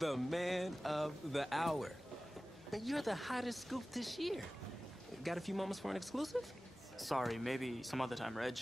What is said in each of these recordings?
the man of the hour. You're the hottest scoop this year. Got a few moments for an exclusive? Sorry, maybe some other time, Reg.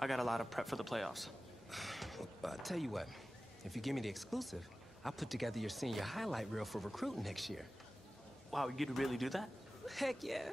I got a lot of prep for the playoffs. Uh, tell you what, if you give me the exclusive, I'll put together your senior highlight reel for recruiting next year. Wow, you'd really do that? Heck yeah.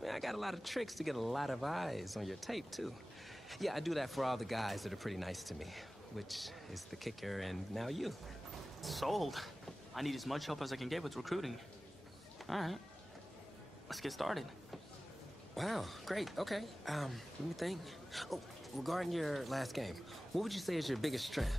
Man, I got a lot of tricks to get a lot of eyes on your tape, too. Yeah, I do that for all the guys that are pretty nice to me, which is the kicker and now you. Sold. I need as much help as I can get with recruiting. All right. Let's get started. Wow, great. Okay. Um, let me think. Oh, regarding your last game, what would you say is your biggest strength?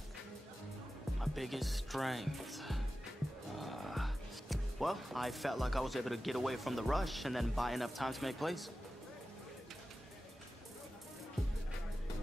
My biggest strength. Uh, well, I felt like I was able to get away from the rush and then buy enough time to make plays.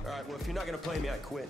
All right, well, if you're not gonna play me, I quit.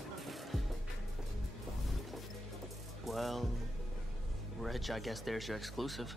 Well, Reg, I guess there's your exclusive.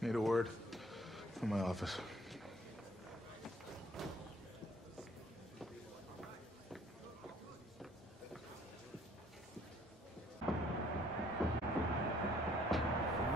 Need a word from my office.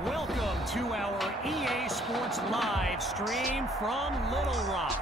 Welcome to our EA Sports live stream from Little Rock,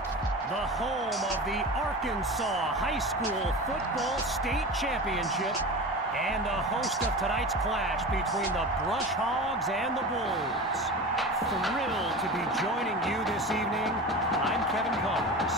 the home of the Arkansas High School Football State Championship and the host of tonight's clash between the Brush Hogs and the Bulls. Thrilled to be joining you this evening. I'm Kevin Connors.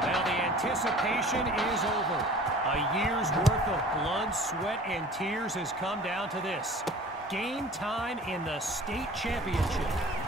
Well, the anticipation is over. A year's worth of blood, sweat, and tears has come down to this. Game time in the state championship.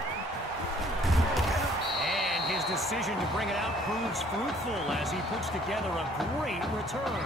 Decision to bring it out proves fruitful as he puts together a great return.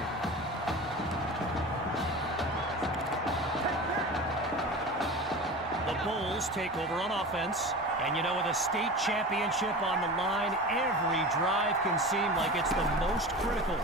The Bulls take over on offense. And you know, with a state championship on the line, every drive can seem like it's the most critical.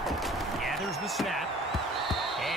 Gathers the snap.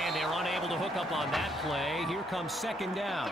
And they're unable to hook up on that play. Here comes second down.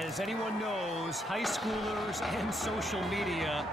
As anyone knows, high schoolers and social media,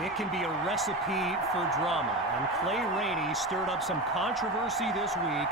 it can be a recipe for drama. And Clay Rainey stirred up some controversy this week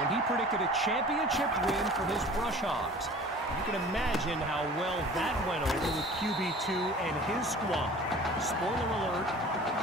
when he predicted a championship win for his Brush Hogs. You can imagine how well that went over with QB2 and his squad. Spoiler alert,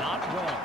not well.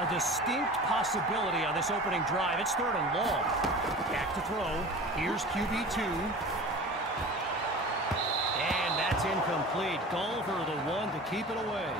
A distinct possibility on this opening drive. It's third and long. Back to throw. Here's QB2. And that's incomplete. Gulliver the one to keep it away.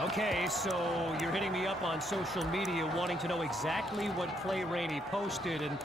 Okay, so you're hitting me up on social media wanting to know exactly what Clay Rainey posted, and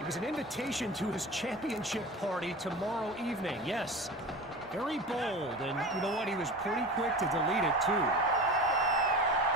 it was an invitation to his championship party tomorrow evening. Yes, very bold, and you know what? He was pretty quick to delete it, too.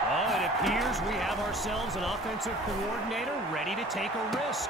Oh, it appears we have ourselves an offensive coordinator ready to take a risk.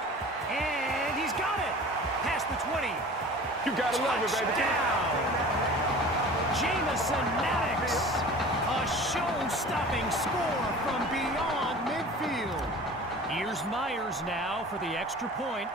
And he's got it! Past the 20. You gotta love it, baby. Touchdown! Jamison Maddox! A show-stopping score from beyond midfield. Here's Myers now for the extra point.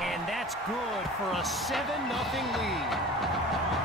And that's good for a 7-0 lead.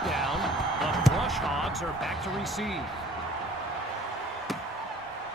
Touchdown, the Brush Hogs are back to receive.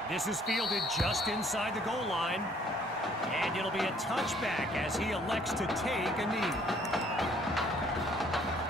This is fielded just inside the goal line. And it'll be a touchback as he elects to take a knee.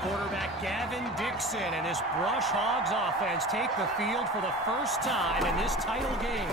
Quarterback Gavin Dixon and his Brush Hogs offense take the field for the first time in this title game.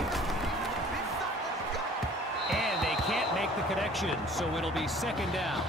And they can't make the connection, so it'll be second down.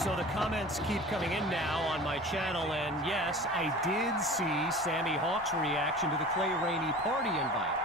So the comments keep coming in now on my channel, and yes, I did see Sammy Hawk's reaction to the Clay Rainey party invite.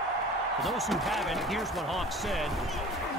For those who haven't, here's what Hawk said.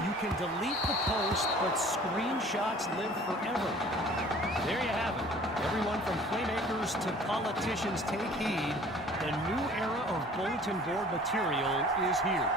You can delete the post, but screenshots live forever. There you have it. Everyone from playmakers to politicians take heed. The new era of bulletin board material is here.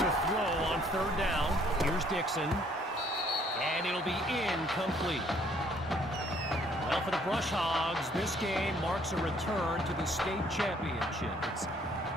To throw on third down. Here's Dixon. And it'll be incomplete. Well, for the Brush Hogs, this game marks a return to the state championship. It's,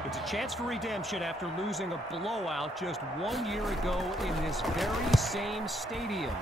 it's a chance for redemption after losing a blowout just one year ago in this very same stadium.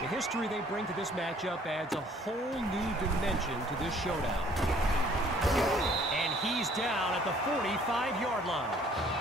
The history they bring to this matchup adds a whole new dimension to this showdown. And he's down at the 45-yard line.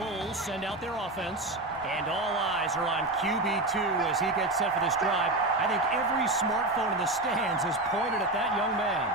Bulls send out their offense. And all eyes are on QB2 as he gets set for this drive. I think every smartphone in the stands is pointed at that young man.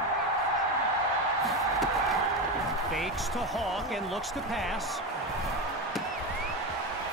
Fakes to Hawk and looks to pass.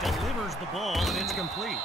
Delivers the ball and it's complete.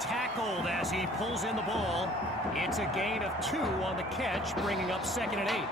Tackled as he pulls in the ball. It's a gain of two on the catch, bringing up second and eight.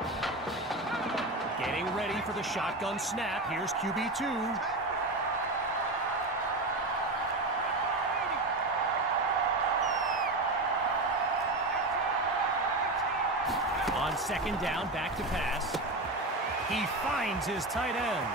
Getting ready for the shotgun snap. Here's QB2. Second down, back to pass. He finds his tight end.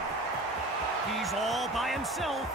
He's all by himself.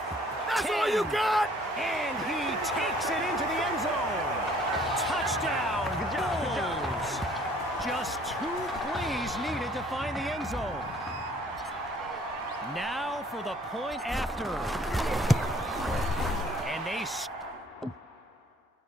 That's all you got! And he takes it into the end zone. Touchdown, Bulls. Just two plays needed to find the end zone. Now for the point after. And they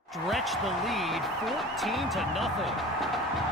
stretch the lead 14 to nothing.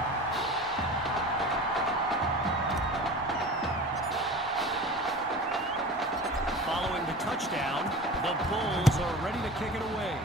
Touchdown, the Bulls are ready to kick it away.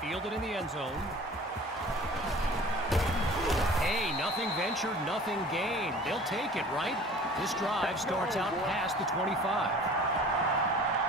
Fielded in the end zone. Hey, nothing ventured, nothing gained. They'll take it, right? This drive starts out past the 25.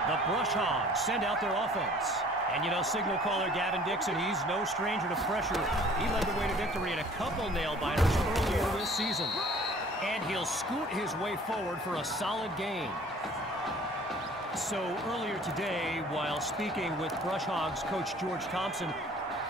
The Brush Hogs send out their offense. And you know, signal caller Gavin Dixon, he's no stranger to pressure. He led the way to victory in a couple nail-biters earlier this season. And he'll scoot his way forward for a solid gain. So earlier today, while speaking with Brush Hogs coach George Thompson,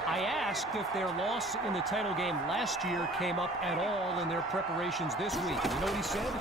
I asked if their loss in the title game last year came up at all in their preparations this week. You know what he said?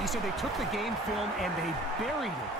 He said they took the game film and they buried it.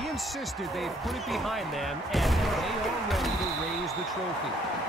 He insisted they've put it behind them and they are ready to raise the trophy.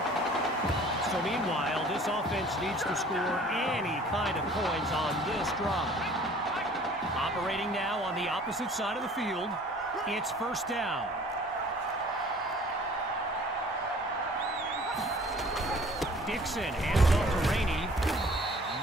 So meanwhile, this offense needs to score any kind of points on this drive. Operating now on the opposite side of the field, it's first down. Dixon hands off to Rainey.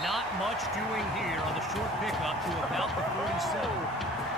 Not much doing here on the short pickup to about the 47.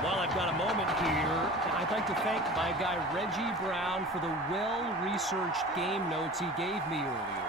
While I've got a moment here, I'd like to thank my guy Reggie Brown for the well-researched game notes he gave me earlier.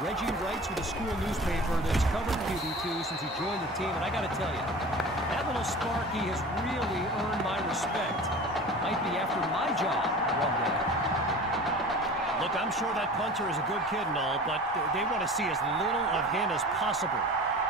Reggie writes for the school newspaper that's covered QB2 since he joined the team, and I got to tell you, that little Sparky has really earned my respect. Might be after my job one day. Look, I'm sure that punter is a good kid and all, but they want to see as little of him as possible.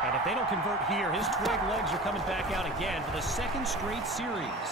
And if they don't convert here, his twig legs are coming back out again for the second straight series.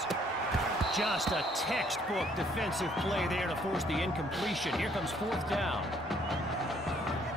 Just a textbook defensive play there to force the incompletion. Here comes fourth down.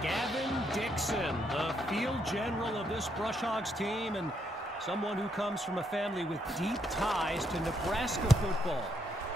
Gavin Dixon, the field general of this Brush Hogs team and someone who comes from a family with deep ties to Nebraska football.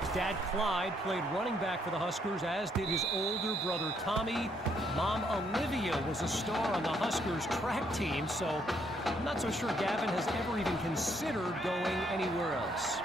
His dad, Clyde, played running back for the Huskers, as did his older brother, Tommy. Mom, Olivia, was a star on the Huskers track team, so I'm not so sure Gavin has ever even considered going anywhere else.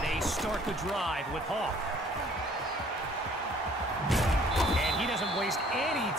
They start the drive with Hawk.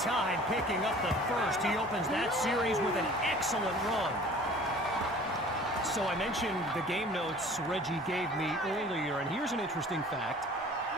Time picking up the first. He opens that series with an excellent run. So I mentioned the game notes Reggie gave me earlier, and here's an interesting fact.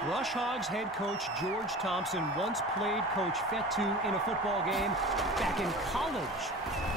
Brush Hogs head coach George Thompson once played Coach Fetu in a football game back in college.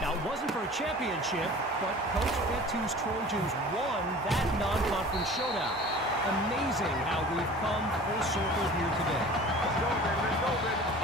Now, it wasn't for a championship, but Coach Fetu's Trojans won that non-conference showdown. Amazing how we've come full circle here today.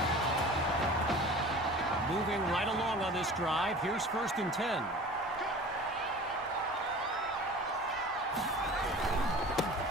Moving right along on this drive, here's first and 10.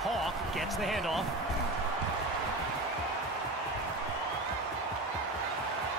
Hawk gets the handoff.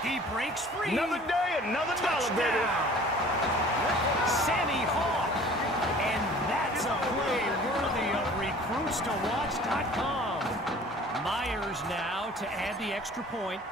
He breaks free. Another day, another dollar, baby. Touchdown. Sammy Hawk. And that's a play worthy of recruitstowatch.com. Myers now to add the extra point.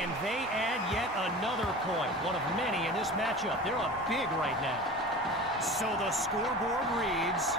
And they add yet another point, one of many in this matchup. They're up big right now. So the scoreboard reads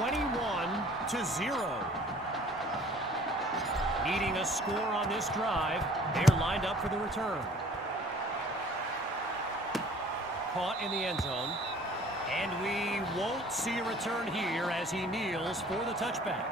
21 to 0. Needing a score on this drive, they're lined up for the return. Caught in the end zone. And we won't see a return here as he kneels for the touchback.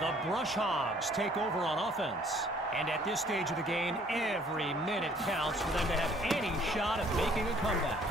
The Brush Hogs take over on offense. And at this stage of the game, every minute counts for them to have any shot of making a comeback.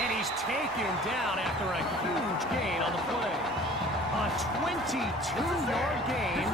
And he's taken down after a huge gain on the play. A 22-yard gain,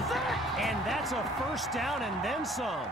and that's a first down and then some.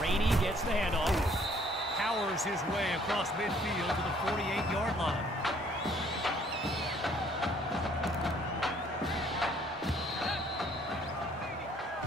Rainey gets the handoff. Powers his way across midfield to the 48-yard line.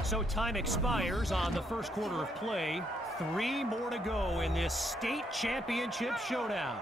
So time expires on the first quarter of play. Three more to go in this state championship showdown.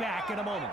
Back in a moment.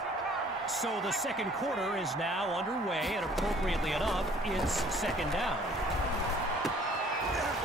So the second quarter is now underway, and appropriately enough, it's second down.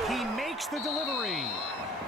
He makes the delivery.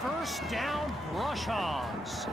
First down, Brush Hogs.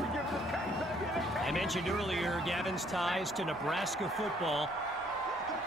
I mentioned earlier Gavin's ties to Nebraska football.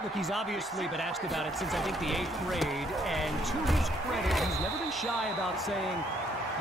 Look, he's obviously been asked about it since I think the eighth grade, and to his credit, he's never been shy about saying,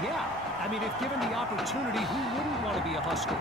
yeah, I mean, if given the opportunity, who wouldn't want to be a Husker?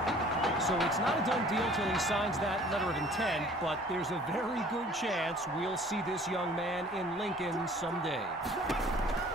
So it's not a done deal till he signs that letter of intent, but there's a very good chance we'll see this young man in Lincoln someday.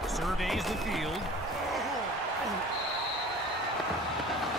Surveys the field.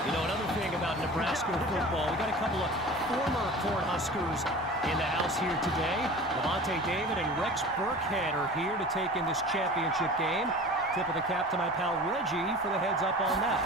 You know, another thing about Nebraska football, we got a couple of former Cornhuskers in the house here today. Lavonte David and Rex Burkhead are here to take in this championship game. Tip of the cap to my pal Reggie for the heads up on that.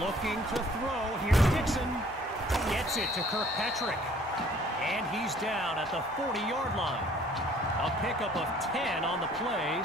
Looking to throw. Here's Dixon. Gets it to Kirkpatrick. And he's down at the 40-yard line. A pickup of 10 on the play.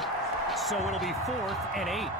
So it'll be fourth and eight.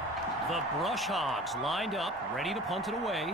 The Brush Hogs lined up, ready to punt it away.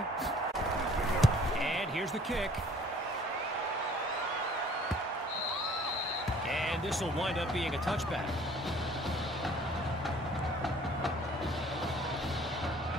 And here's the kick. And this will wind up being a touchback.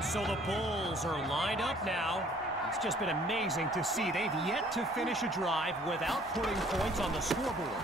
So the Bulls are lined up now. It's just been amazing to see. They've yet to finish a drive without putting points on the scoreboard.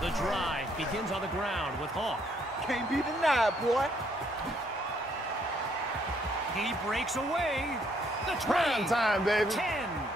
The drive begins on the ground with Hawk. Can't be denied, boy. He breaks away. The 20. Prime time, baby. 10.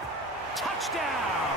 Touchdown.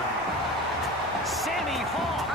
Sammy Hawk.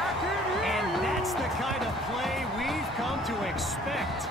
And that's the kind of play we've come to expect.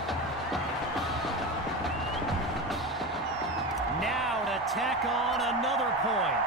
Now to tack on another point.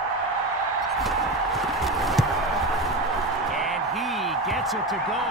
And he gets it to go.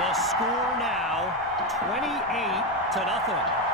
The score now 28 to nothing.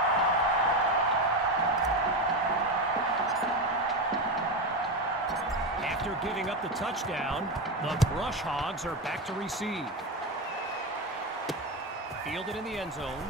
Giving up the touchdown, the Brush Hogs are back to receive. Fielded in the end zone.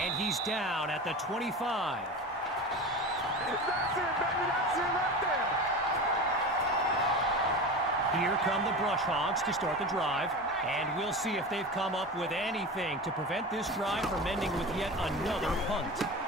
And he's down at the 25. That's it, baby. That's it right there. Here come the Brush Hogs to start the drive. And we'll see if they've come up with anything to prevent this drive from ending with yet another punt.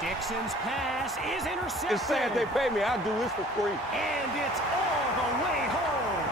Dixon's pass is intercepted. It's sad they pay me. I'll do this for free. And it's all the way home.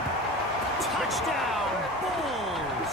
Touchdown, Bulls.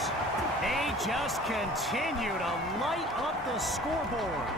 They just continue to light up the scoreboard.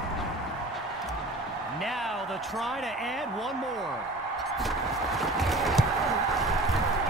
Now the try to add one more.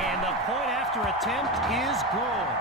And the point after attempt is good.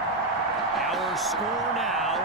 Our score now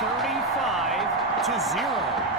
35 to 0.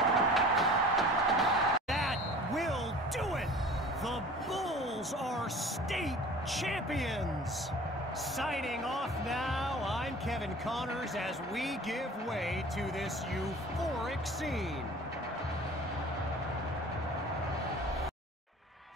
Kevin Connors as we give way to this euphoric scene.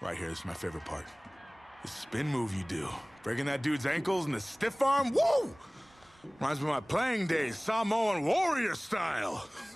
Right here, this is my favorite part. The spin move you do. Breaking that dude's ankles and the stiff arm, woo! Reminds me of my playing days, Samoan warrior style.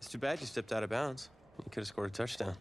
it's too bad you stepped out of bounds. You could have scored a touchdown.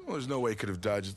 Well, there's no way you could have dodged...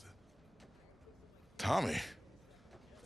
Tommy,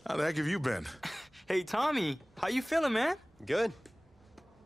how the heck have you been? Hey, Tommy, how you feeling, man? Good.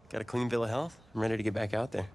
Got a clean bill of health. I'm ready to get back out there.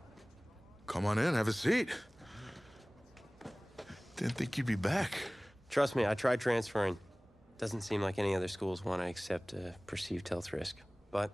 Come on in, have a seat. Didn't think you'd be back. Trust me, I tried transferring. Doesn't seem like any other schools want to accept a perceived health risk. But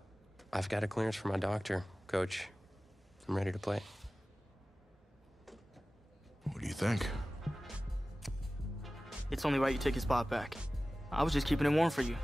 I've got a clearance from my doctor, coach. I'm ready to play. What do you think? It's only right you take his spot back. I was just keeping it warm for you.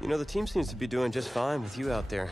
You know, the team seems to be doing just fine with you out there.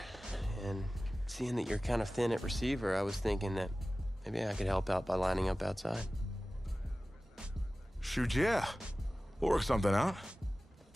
And seeing that you're kind of thin at receiver, I was thinking that maybe I could help out by lining up outside. Shoot, yeah. We'll work something out.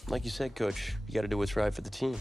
Like you said, coach, you got to do what's right for the team.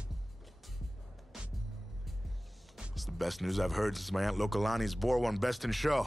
It's the best news I've heard since my Aunt Lokalani's Boar won Best in Show.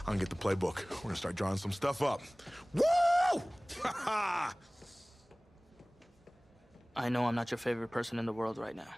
I'm gonna get the playbook. We're gonna start drawing some stuff up. Woo! I know I'm not your favorite person in the world right now.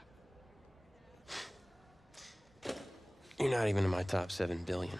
You're not even in my top seven billion.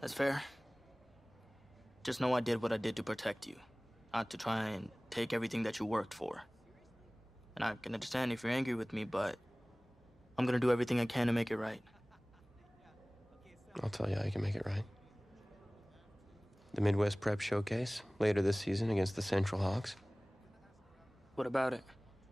That's fair. Just know I did what I did to protect you, not to try and take everything that you worked for. And I can understand if you're angry with me, but I'm gonna do everything I can to make it right. I'll tell you how you can make it right. The Midwest Prep Showcase later this season against the Central Hawks. What about it?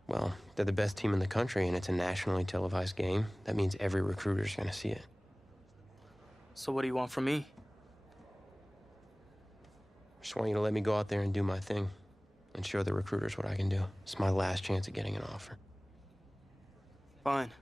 Well, they're the best team in the country, and it's a nationally televised game. That means every recruiter's gonna see it. So what do you want from me? Just want you to let me go out there and do my thing, and show the recruiters what I can do. It's my last chance at getting an offer. Fine.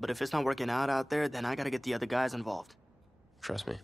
But if it's not working out out there, then I gotta get the other guys involved. Trust me.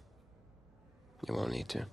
You won't need to.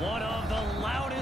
One of the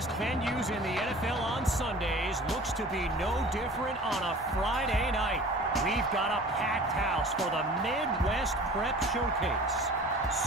loudest venues in the NFL on Sundays looks to be no different on a Friday night. We've got a packed house for the Midwest Prep Showcase.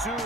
Soon,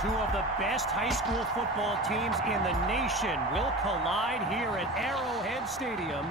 two of the best high school football teams in the nation will collide here at Arrowhead Stadium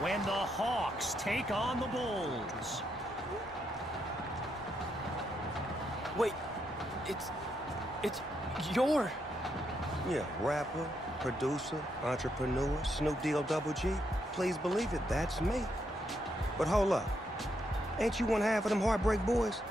when the Hawks take on the Bulls. Wait, it's. it's your. Yeah, rapper, producer, entrepreneur, Snoop D-O double G. Please believe it, that's me. But hold up. Ain't you one half of them Heartbreak Boys?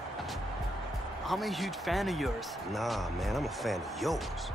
I'm a huge fan of yours. Nah, man, I'm a fan of yours.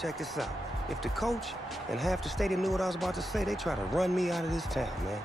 Check this out. If the coach and half the stadium knew what I was about to say, they try to run me out of this town, man.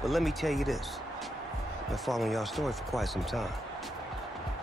But let me tell you this. I've been following y'all story for quite some time.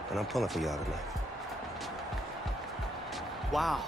And I'm pulling for y'all tonight. Wow.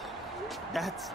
That's.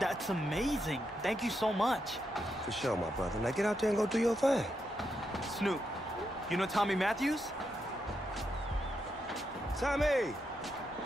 That's amazing. Thank you so much. For sure, my brother. Now get out there and go do your thing. Snoop, you know Tommy Matthews? Tommy!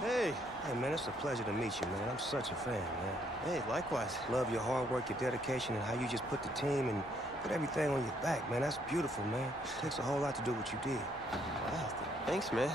Hey. Hey, man, it's a pleasure to meet you, man. I'm such a fan, man. Hey, likewise. Love your hard work, your dedication, and how you just put the team and put everything on your back, man. That's beautiful, man. takes a whole lot to do what you did. Wow, thanks, man.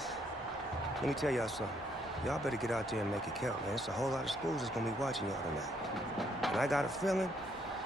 Let me tell y'all something. Y'all better get out there and make it count, man. It's a whole lot of schools that's gonna be watching y'all tonight. And I got a feeling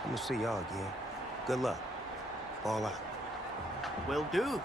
I'm gonna see y'all again. Good luck. All out. Will do.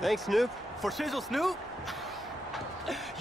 Thanks, Snoop. For Sizzle Snoop?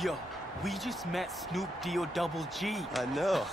Yo, we just met Snoop D-O double G. I know.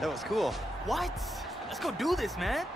That was cool. What? Let's go do this, man.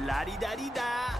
La-di-da-di-da. Well,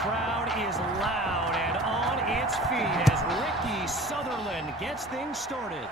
crowd is loud and on its feet as Ricky Sutherland gets things started.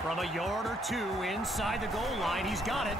From a yard or two inside the goal line, he's got it.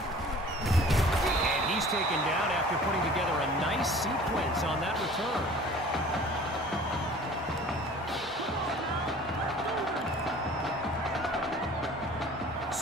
And he's taken down after putting together a nice sequence on that return.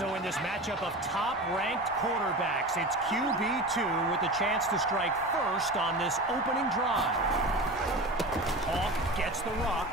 So in this matchup of top-ranked quarterbacks, it's QB2 with the chance to strike first on this opening drive. Hawk gets the rock.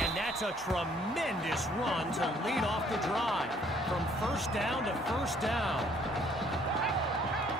And that's a tremendous run to lead off the drive. From first down to first down.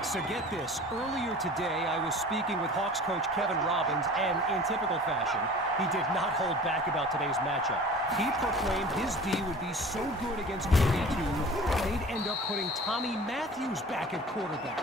So get this, earlier today I was speaking with Hawks coach Kevin Robbins, and in typical fashion, he did not hold back about today's matchup. He proclaimed his D would be so good against QB2, they'd end up putting Tommy Matthews back at quarterback.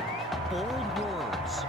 Bold words.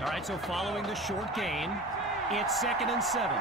All right, so following the short gain, it's second and seven.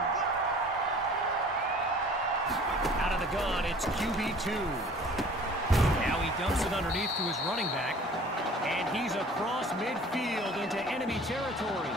Out of the gun, it's QB2. Now he dumps it underneath to his running back. He's across midfield into enemy territory.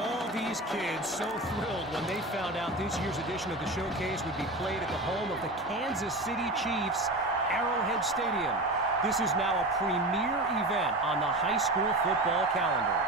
All these kids so thrilled when they found out this year's edition of the showcase would be played at the home of the Kansas City Chiefs, Arrowhead Stadium. This is now a premier event on the high school football calendar.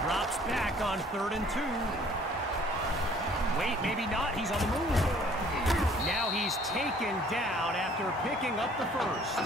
Drops back on third and two. Wait, maybe not. He's on the move. Now he's taken down after picking up the first.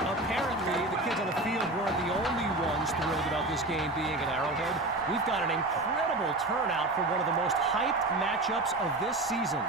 Apparently, the kids on the field weren't the only ones thrilled about this game being at Arrowhead. We've got an incredible turnout for one of the most hyped matchups of this season.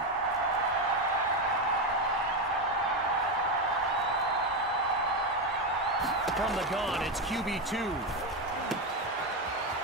From the gun, it's QB2.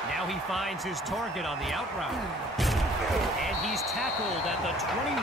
Now he finds his target on the out route. And he's tackled at the 21.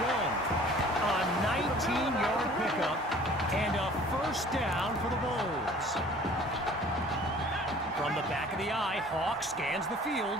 A 19-yard pickup and a first down for the Bulls. From the back of the eye, Hawk scans the field.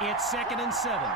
It's second and seven.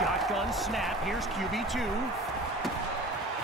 Shotgun snap. Here's QB2.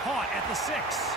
Caught at the six.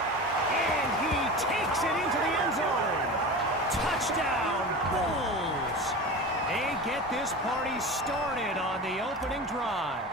And he takes it into the end zone. Touchdown, Bulls. They get this party started on the opening drive.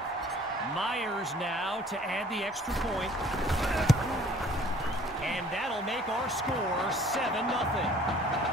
Myers now to add the extra point. And that'll make our score 7-0.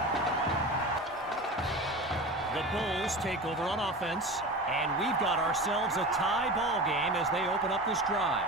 The Bulls take over on offense, and we've got ourselves a tie ball game as they open up this drive.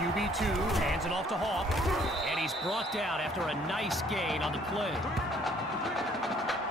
QB2 hands it off to Hawk, and he's brought down after a nice gain on the play.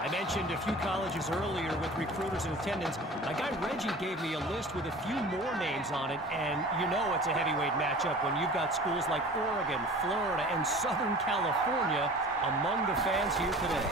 I mentioned a few colleges earlier with recruiters in attendance. My guy Reggie gave me a list with a few more names on it, and you know it's a heavyweight matchup when you've got schools like Oregon, Florida, and Southern California among the fans here today.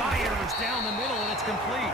Fires down the middle, and it's complete.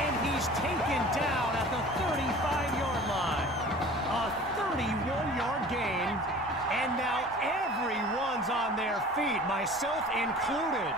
And he's taken down at the 35-yard feet, myself included.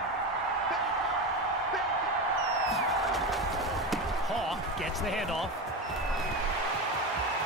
Hawk gets the handoff.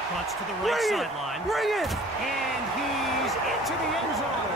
Cuts to the right sideline. Bring it! And he's into the end zone.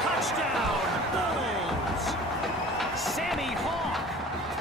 Touchdown, Bulls. Sammy Hawk,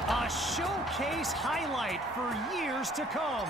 a showcase highlight for years to come.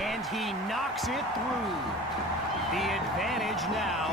And he knocks it through. The advantage now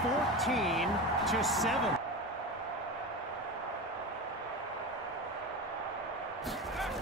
14 to 7.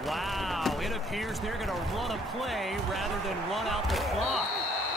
Wow, it appears they're going to run a play rather than run out the clock.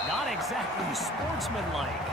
Not exactly sportsmanlike.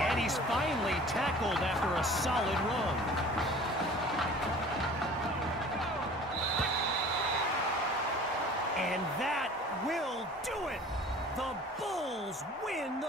And he's finally tackled after a solid run.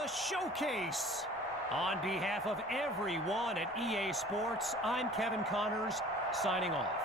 The showcase. On behalf of everyone at EA Sports, I'm Kevin Connors, signing off.